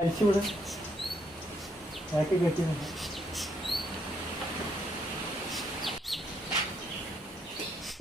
അഴിച്ചുവിട് ബാക്കി കെട്ടി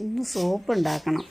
ഇന്ന് സോപ്പ് ഉണ്ടാക്കണം.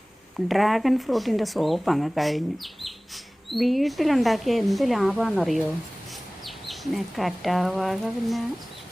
ഡ്രാഗൺ ഫ്രൂട്ടിന്റെ സോപ്പ് അങ്ങ് കഴിഞ്ഞു. വീട്ടിലുണ്ടാക്കിയ എന്ത് ലാഭമാണെന്നറിയോ പിന്നെ കറ്റാർവാഴ പിന്നെ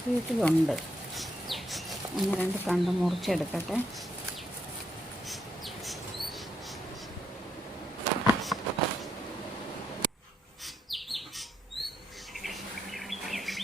വീട്ടിലുണ്ട്. ഒന്ന് രണ്ട് കണ്ട് മുറിച്ചെടുക്കട്ടെ.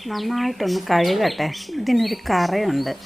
നന്നായിട്ടൊന്ന് കഴുകട്ടെ. ഇതിനൊരു കറയുണ്ട്.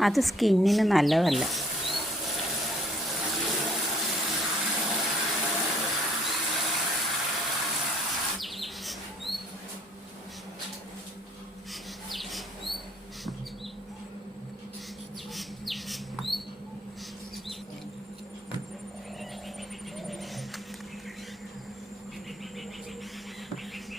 അത് സ്കിന്നിന് നല്ലതല്ല.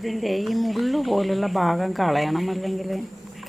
ഇതിന്റെ ഈ മുള്ള് പോലുള്ള ഭാഗം കളയണം അല്ലെങ്കിൽ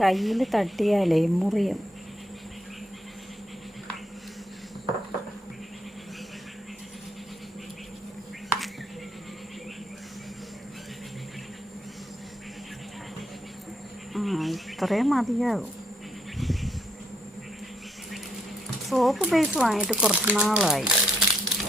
കയ്യിൽ തട്ടിയാലേ മുറിയും. ഇത്രയും മതിയാകും. സോപ്പ് ബേസ് വാങ്ങിയിട്ട് കുറച്ച് നാളായി.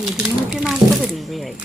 ഇരുന്നൂറ്റി നാൽപ്പത് രൂപയായി.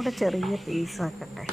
ഒന്നുകൂടെ ചെറിയ പീസാക്കട്ടെ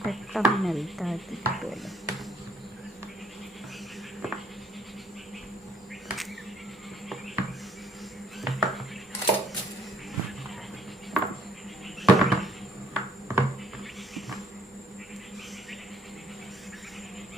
പെട്ടെന്ന് മെൽറ്റാക്കി കിട്ടുമല്ലോ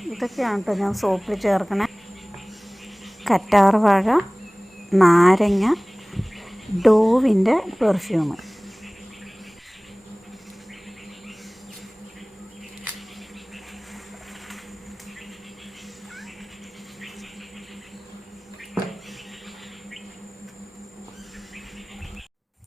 ഇതൊക്കെയാണ് കേട്ടോ ഞാൻ സോപ്പിൽ ചേർക്കണേ. കറ്റാർവാഴ നാരങ്ങ ഡോവിന്റെ പെർഫ്യൂം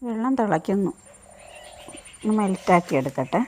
വെള്ളം തിളയ്ക്കുന്നു. ഒന്ന് മെൽറ്റാക്കി എടുക്കട്ടെ.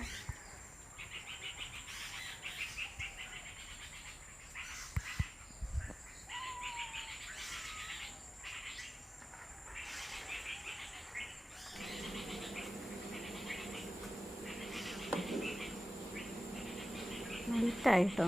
മെൽറ്റായിട്ടോ?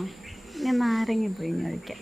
ഇനി നാരങ്ങ പിഴിഞ്ഞൊഴിക്കാം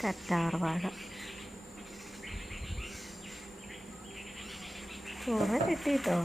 കറ്റാർവാഴ. ചോറ് കിട്ടിട്ടോ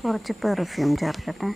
കുറച്ച് പെർഫ്യൂം ചേർക്കട്ടെ.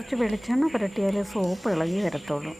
കുറച്ച് വെളിച്ചെണ്ണ പുരട്ടിയാലേ സോപ്പ് ഇളകി വരത്തുള്ളൂ.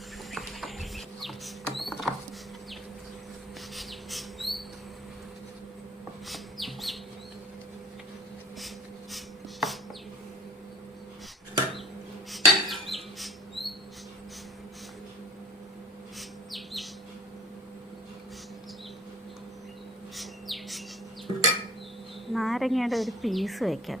നാരങ്ങയുടെ ഒരു പീസ് വയ്ക്കാം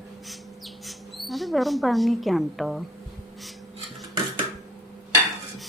അത് വെറും ഭംഗിക്കാണ് കേട്ടോ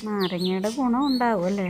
നാരങ്ങയുടെ ഗുണം ഉണ്ടാവും അല്ലേ?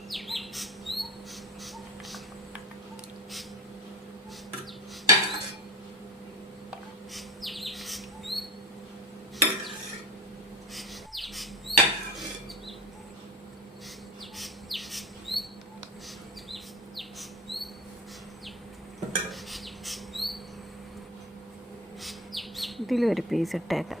ഇതിലൊരു പീസ് ഇട്ടേക്കാം.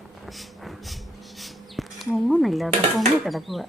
ഒന്നുമില്ലാതെ പൊങ്ങി കിടക്കുക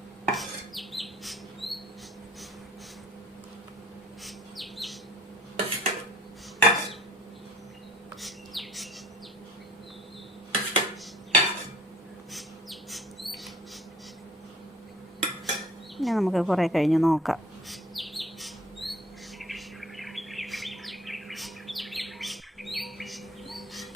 ഇനി നമുക്ക് കുറേ കഴിഞ്ഞ് നോക്കാം.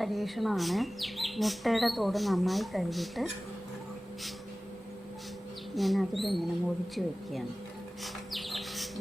പരീക്ഷണമാണ്. മുട്ടയുടെ തോട് നന്നായി കഴുകിയിട്ട് ഞാൻ അതിലിങ്ങനെ മുറിച്ച് വയ്ക്കുകയാണ്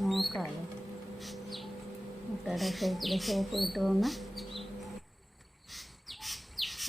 നോക്കാമല്ലോ മുട്ടയുടെ ഷേപ്പിൽ ഷേപ്പ് കിട്ടുമെന്ന്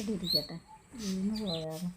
ഇവിടെ ഇരിക്കട്ടെ വീണ് പോയാലോ.